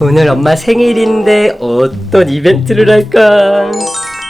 오늘 엄마 생일인데 어떤 이벤트를 할까?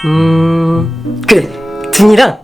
음, 그래. 둔이랑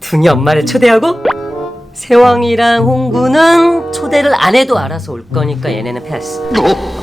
둔이 엄마를 초대하고 세왕이랑 홍구는 초대를 안 해도 알아서 올 거니까 얘네는 패스.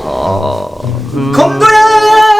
어, 음, 건도야!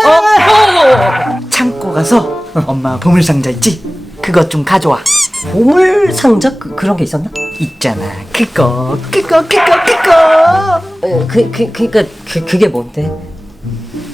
어, 창고 가서 엄마 보물 상자 있지? 그것 좀 가져와. 어, 보물 상자 그, 그런 게 있었나? 있잖아. 그거, 그거, 그거, 그거. 어, 그, 그, 그니까 그, 그게 뭔데?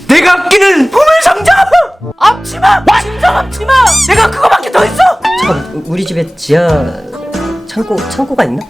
내가 아끼는 보물 상자! 앞치마! 심장 앞치마! 내가 그거밖에 더 있어! 잠깐 우리 집에 지하 창고 창고가 있나?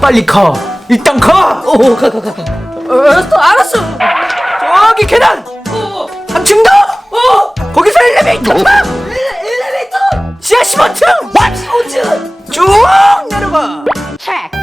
빨리 가. 일단 가. 어, 가, 가, 가, 가. 알았어, 알았어. 저기 계단. 한 층 더. 어. 거기서 엘리베이터. 엘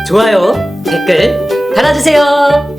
좋아요, 댓글 달아주세요.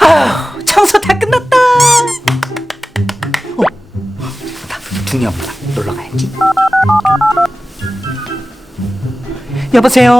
아휴, 청소 다 끝났다. 어, 나 둥이 엄마 놀러 가야지. 여보세요.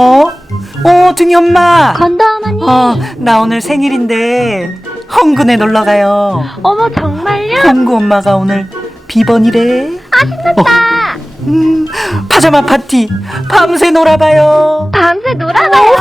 어, 둥이 엄마. 건도 어머니. 어, 나 오늘 생일인데 홍군에 놀러 가요. 어머 정말요? 홍구 엄마가 오늘 비번이래. 아 신났다. 음, 파자마 파티 밤새 놀아봐요. 밤새 놀아봐요.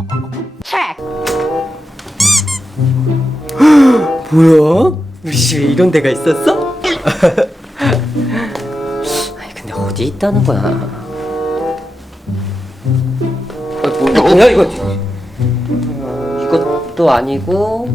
뭐야? 우리 집에 이런 데가 있었어? 아니 근데 어디 있다는 거야? 아, 뭐, 뭐야 이거? 어, 이것도 아니고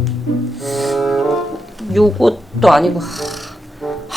요것도 아니고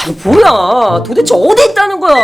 아니 뭐야? 도대체 어디 있다는 거야?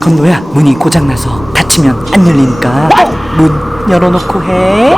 건노야 문이 고장나서 닫히면 안 열리니까 문 열어놓고 해.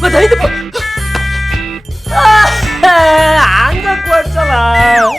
맞아 핸드폰 아, 안 갖고 왔잖아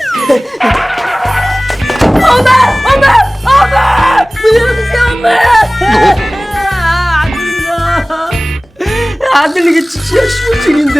안 들리게 지하 15층인데.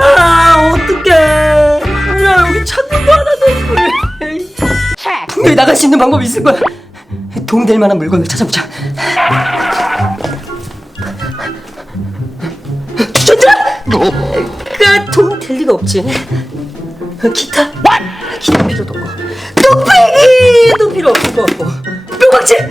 아 어떡해. 뭐야 여기 창문도 하나도 없고 분명히 나갈 수 있는 방법이 있을 거야. 도움될 만한 물건을 찾아보자. 전자! 그 도움될 리가 없지. 어, 기타? 기타 필요도 없고. 뚝배기 도 필요 없을 것 같고. 뼈박질!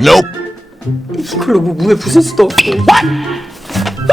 이걸로 뭐 무에 부술 수도 없고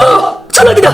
어! 전화기다!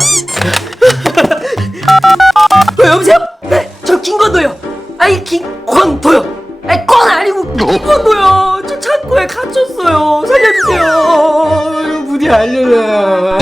어, 여보세요? 네, 저 김건도요 아니 김건도요 아니 건 아니고 김건도요 저 창고에 갇혔어요 살려주세요 문이 안 열려요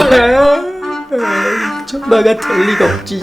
전화가 될 리가 없지.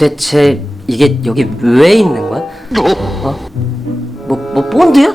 도대체 이게 여기 왜 있는 거야? 어? 뭐, 뭐 본드야?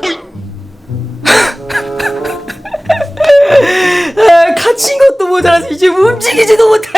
아, 갇힌 것도 모자라서 이제 움직이지도 못해.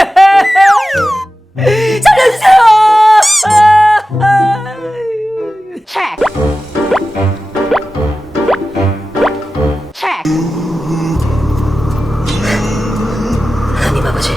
살려주세요! 아버지.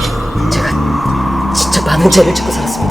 제가 진짜 많은 죄를 짓고 살았습니다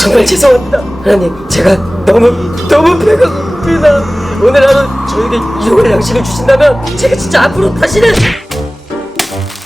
정말 죄송합니다. 하나님 제가 너무 너무 배가 고픕니다. 오늘 하루 저에게 일용할 양식을 주신다면 제가 진짜 앞으로 다시는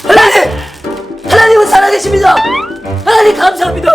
하나님 하나님은 살아계십니다. 하나님 감사합니다.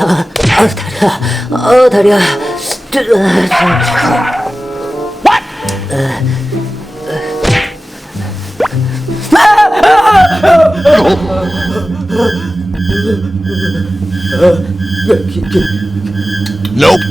아 다리야. 아 다리야 기, 기, Nope.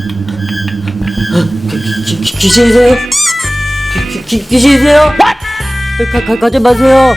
기, 기, 기, 귀신이세요? 기, 기, 기, 귀신이세요? 가, 가, 가지 마세요.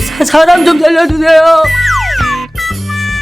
사, 사람 좀 살려주세요.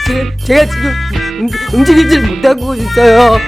제, 제가 지금 움, 움직이질 못하고 있어요.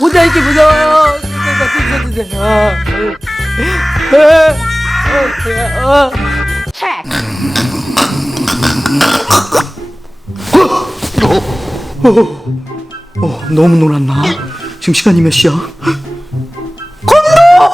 혼자 있기 무서워요. 같이 있어주세요 어, 너무 놀았나? 지금 시간이 몇 시야? 건너!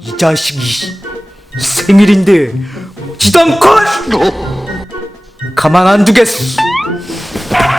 이 자식이 생일인데 지담 컷! 가만 안 두겠어. 어,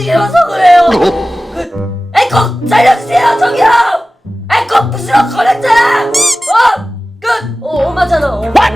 움직여서 그래요. 그 아이콘 살려주세요 저기요! 아이콘 부스러 걸렸잖아! 어! 그 어, 엄마잖아 어, 엄마.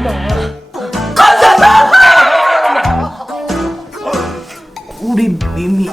우리 미미.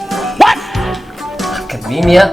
그 미미야?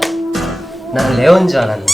난 레온 줄 알았는데.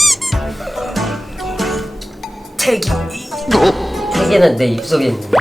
태기. 태기는 내 입속에 있는데.